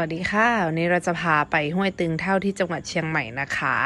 วัสดีค่ะ วันนี้เราจะพาไปห้วยตึงเท่าที่จังหวัดเชียงใหม่นะคะ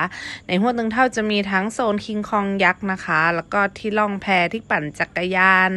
ในห้วยตึงเท่าจะมีทั้งโซนคิงคองยักษ์นะคะ แล้วก็ที่ล่องแพที่ปั่นจักรยาน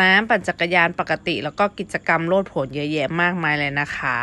น้ำปั่นจักรยานปกติ แล้วก็กิจกรรมโลดโผนเยอะแยะมากมายเลยนะคะ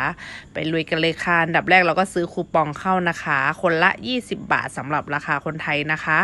ไปลุยกันเลยค่ะอันดับแรกเราก็ซื้อคูปองเข้านะคะ คนละ 20 บาทสำหรับราคาคนไทยนะคะ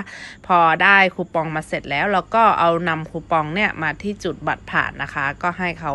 พอได้คูปองมาเสร็จแล้วเราก็เอานำคูปองเนี่ยมาที่จุดบัตรผ่านนะคะ ก็ให้เขา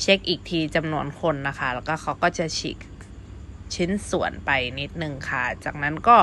เช็คอีกทีจำนวนคนนะคะ แล้วก็เขาก็จะฉีกชิ้นส่วนไปนิดนึงค่ะ จากนั้นก็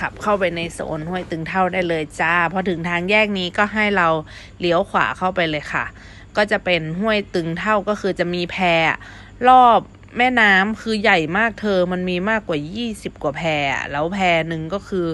ขับเข้าไปในโซนห้วยตึงเท่าได้เลยจ้า พอถึงทางแยกนี้ก็ให้เราเลี้ยวขวาเข้าไปเลยค่ะ ก็จะเป็นห้วยตึงเท่าก็คือจะมีแพรอบแม่น้ำคือใหญ่มากเธอมันมีมากกว่า 20 กว่าแพอะแล้วแพหนึ่งก็คือ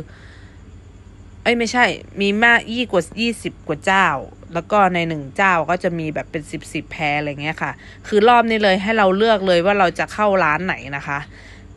เอ้ยไม่ใช่ มีมากยี่กว่ายี่สิบกว่าเจ้า แล้วก็ในหนึ่งเจ้าก็จะมีแบบเป็นสิบสิบแพรอะไรเงี้ยค่ะ คือรอบนี้เลยให้เราเลือกเลยว่าเราจะเข้าร้านไหนนะคะ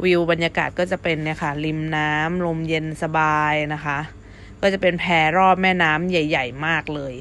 วิวบรรยากาศก็จะเป็นเนี่ยค่ะ ริมน้ำลมเย็นสบายนะคะ ก็จะเป็นแพรรอบแม่น้ำใหญ่ ๆ มากเลย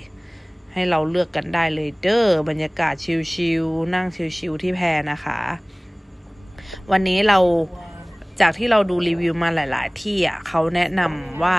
ให้เราเลือกกันได้เลยเด้อบรรยากาศชิลๆนั่งชิลๆที่แพรนะคะ วันนี้เราจากที่เราดูรีวิวมาหลาย ๆ ที่อะเขาแนะนำว่า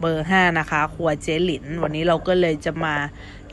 เบอร์ห้านะคะครัวเจหลิน วันนี้เราก็เลยจะมา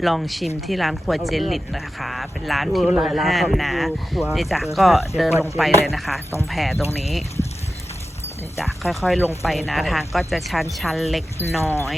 ลองชิมที่ร้านครัวเจหลินนะคะ เป็นร้านที่เบอร์ห้านะนี่จ้ะก็เดินลงไปเลยนะคะ ตรงแพตรงนี้นี่จ้ะค่อยๆลงไปนะ ทางก็จะชันชันๆเล็กน้อย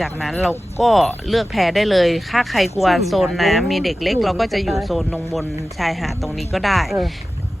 จากนั้นเราก็เลือกแพได้เลย ถ้าใครกลัวโซนน้ำมีเด็กเล็ก เราก็จะอยู่โซนตรงบนชายหาดตรงนี้ก็ได้เออ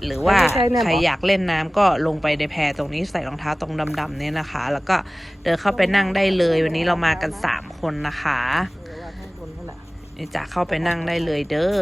หรือว่าไม่ใช่เนี่ยใครหรออยากเล่นน้ำก็ลงไปในแพตรงนี้ใส่รองเท้าตรงดำๆเนี่ยนะคะ แล้วก็เดินเข้าไปนั่งได้เลย วันนี้เรามากันสามคนนะคะนี่จะเข้าไปนั่งได้เลยเด้อ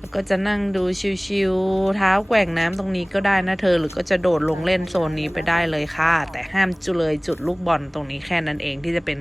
แล้วก็จะนั่งดูชิวๆเท้าแกว่งน้ำตรงนี้ก็ได้นะเธอ หรือก็จะโดดลงเล่นโซนนี้ไปได้เลยค่ะ แต่ห้ามจุเลยจุดลูกบอลตรงนี้แค่นั้นเองที่จะเป็น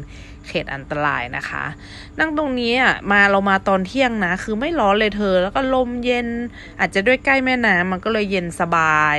เขตอันตรายนะคะ นั่งตรงนี้อะมาเรามาตอนเที่ยงนะ คือไม่ร้อนเลยเธอ แล้วก็ลมเย็น อาจจะด้วยใกล้แม่น้ำมันก็เลยเย็นสบาย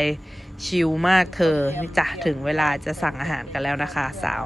ชิลมากเธอนี่จ้ะถึงเวลาจะสั่งอาหารกันแล้วนะคะ สาว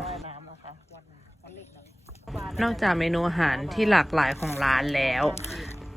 นอกจากเมนูอาหารที่หลากหลายของร้านแล้ว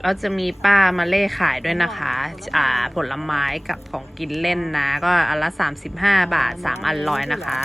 เราจะมีป้ามาเล่ขายด้วยนะคะ อ่าผลไม้กับของกินเล่นนะ ก็อันละ 35 บาท 3 อันร้อยนะคะ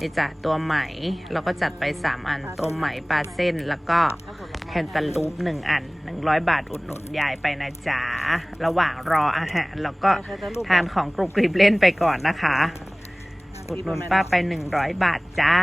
นี่จ้ะตัวไหมเราก็จัดไป 3 อัน ตัวไหมปลาเส้นแล้วก็แคนตาลูปหนึ่งอัน 100 บาทอุดหนุนยายไปนะจ๊ะระหว่างรออาหารเราก็ทานของกรุบกริบเล่นไปก่อนนะคะ อุดหนุนป้าไป 100 บาทจ้า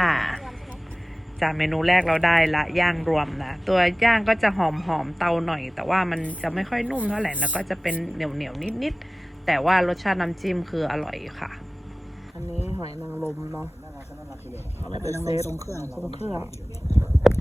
จากเมนูแรกเราได้ละย่างรวมนะ ตัวย่างก็จะหอมหอมๆเตาหน่อย แต่ว่ามันจะไม่ค่อยนุ่มเท่าไหร่แล้วก็จะเป็นเหนียวเหนียวๆนิดๆแต่ว่ารสชาติน้ำจิ้มคืออร่อยค่ะ อันนี้หอยนางรมเนาะเอาไปเป็นเซตทรงเครื่องทรงเครื่อง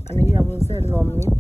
อันนี้ยำวุ้นเส้นรวมมิตร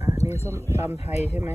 อะนี่ส้มตำไทยใช่ไหม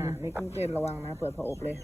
อะนี่กุ้งเต้นระวังนะ เปิดผ้าอบเลย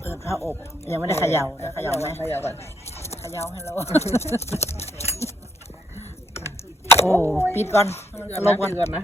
เปิดผ้าอบยังไม่ได้เขย่าเขย่าไหมเขย่าก่อนเขย่าให้เรา โอ้ปิดก่อนลบก่อนก่อนนะ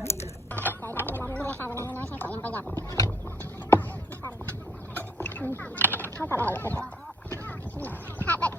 เข้าตลอดเลยค่ะแบบ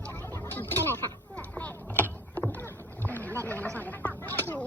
ไม่ไหนค่ะแบบนี้นะใช่ไหมหนู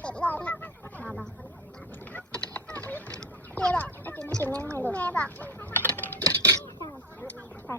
เจ็บเลยพี่มาบ้างเจ๊บอกไปกินกินไม่ให้ดูแม่บอกไป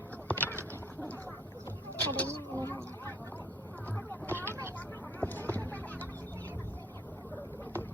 ไปดูหน้า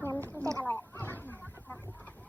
อันนี้ ให้น้ำเส้นอร่อยอะ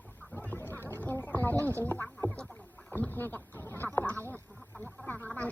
น้ำเส้นอยที่หนูกินร้านไหนที่ตลาดน่าจะขาดต่อให้หน่อยตอนนี้ตาทาบ้าน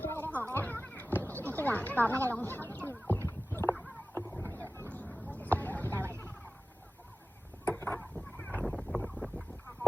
ชื่อมนะไอ้ที่หลังกรอบไม่ได้ลงอ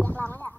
ยากลองไหมอะ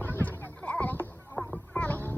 อร่อยไหมอร่อยไหม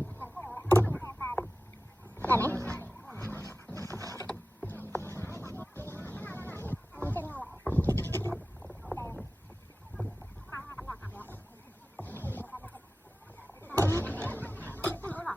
อร่อยไหมอันนี้เส้นอร่อย ข้างหน้ากันอยากหักแล้วไม่รู้หรอ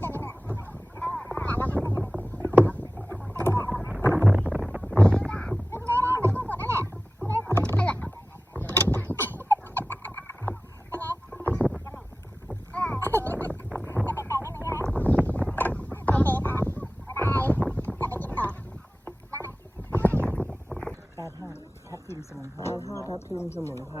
ทอดทับทิมสมุนไพรลาทอดทับทิมสมุนไพร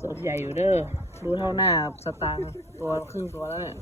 สดใหญ่อยู่เด้อ ดูเท่าหน้าสตางค์ตัวครึ่งตัวแล้วเนี่ย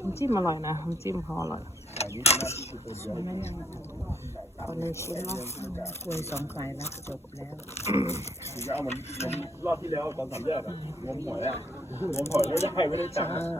น้ำจิ้มอร่อยนะน้ำจิ้มเขาอร่อยคนในชิ้นเนาะกล้วยสองสายแล้วจบแล้ว ถึงจะเอาเหมือนเหมือนรอบที่แล้วตอนสามแยกอะงมหอยอะงมหอยไม่ได้ไม่ได้จับออ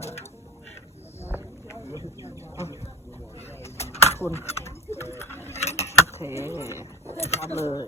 คุณ โอเคทอดเลย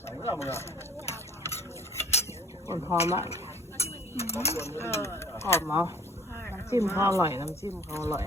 ไหนก็เอามึงอะคนพร้อมอะกรอบเนาะน้ำจิ้มเขาอร่อย น้ำจิ้มเขาอร่อย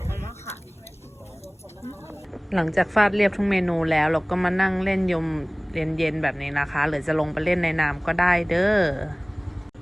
หลังจากฟาดเรียบทุกเมนูแล้วเราก็มานั่งเล่นยมเย็นๆแบบนี้นะคะ หรือจะลงไปเล่นในน้ำก็ได้เด้อ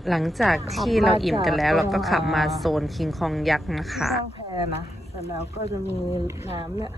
หลังจากที่เราอิ่มกันแล้ว เราก็ขับมาโซนคิงคองยักษ์นะคะข้าง แพนะเสร็จแล้วก็จะมีน้ำเนี่ย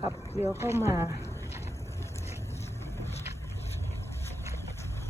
ขับเลี้ยวเข้ามา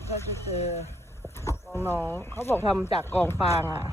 ก็จะเจอน้องๆเขาบอกทำจากกองฟางอะ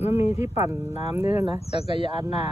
แล้วมีที่ปั่นน้ำด้วยนะจักรยานน้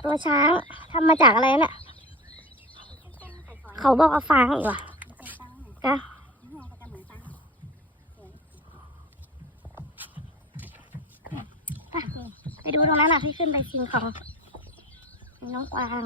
ตัวช้างทำมาจากอะไรเนี่ยเขาบอกเอาฟางอีกว่ะก็ไป ดูตรงนั้นอะที่ขึ้นไปซิงของ น้องกวาง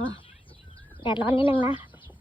แดดร้อนนิดนึงนะ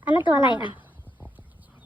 อันนั้นตัวอะไรอะ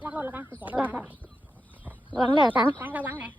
ลักลนแล้วกันเสียรถระวังเด้อตังตังระวังนะ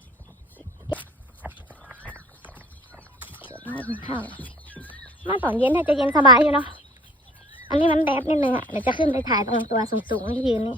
เสียไม่เป็นข้าวมาตอนเย็นถ้าจะเย็นสบายอยู่เนาะ อันนี้มันแดดนิดนึงอะ เดี๋ยวจะขึ้นไปถ่ายตรงตัวสูงๆที่ยืนนี่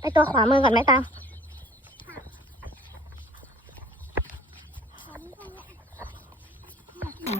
ไปตัวขวามือก่อนไหมตัง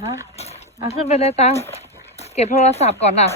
นะอะขึ้นไปเลยตังเก็บโทรศัพท์ก่อนน่ะ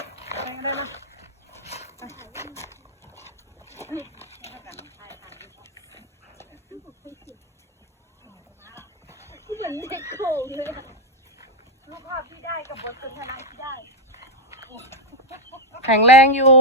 แข็งแรงอยู่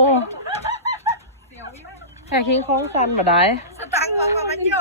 แค่ทิ้งคล้องฟันบ่ได้ สตังค์บอกว่ามันโย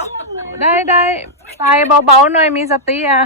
ได้ได้ตายเบาๆหน่อยมีสติอะ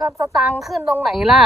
ก็สตังค์ขึ้นตรงไหนล่ะ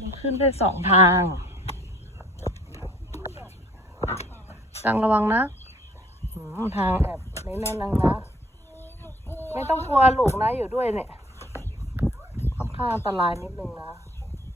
มันขึ้นไปสองทางตังระวังนะอืมทางแอบไม่แน่นนังนะ ไม่ต้องกลัวลูกนะอยู่ด้วยเนี่ยค่อนข้างอันตรายนิดนึงนะ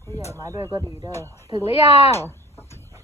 ผู้ใหญ่มาด้วยก็ดีเด้อ ถึงหรือยัง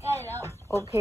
ใกล้แล้ว โอเค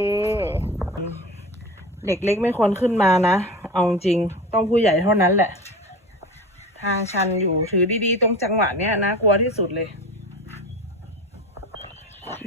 เด็กเล็กไม่ควรขึ้นมานะ เอาจริง ต้องผู้ใหญ่เท่านั้นแหละ ทางชันอยู่ถือดีๆ ตรงจังหวะเนี้ยนะ กลัวที่สุดเลย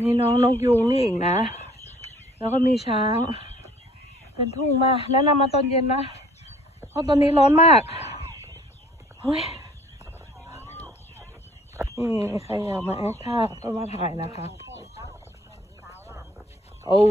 นี่น้องนกยูงนี่อีกนะ แล้วก็มีช้าง เป็นทุ่งมาแล้วนำมาตอนเย็นนะ เพราะตอนนี้ร้อนมากเฮ้ยนี่ใครอยากมาแอคท่าก็มาถ่ายนะคะ โอ้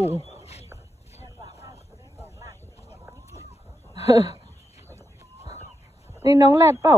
นี่น้องแรดเปล่า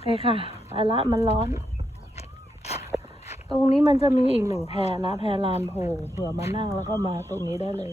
ไปค่ะไปละมันร้อน ตรงนี้มันจะมีอีกหนึ่งแพนะ แพลานโพเผื่อมานั่งแล้วก็มาตรงนี้ได้เลย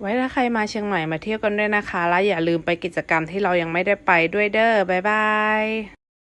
ไว้ถ้าใครมาเชียงใหม่มาเที่ยวกันด้วยนะคะ แล้วอย่าลืมไปกิจกรรมที่เรายังไม่ได้ไปด้วยเด้อบ๊ายบาย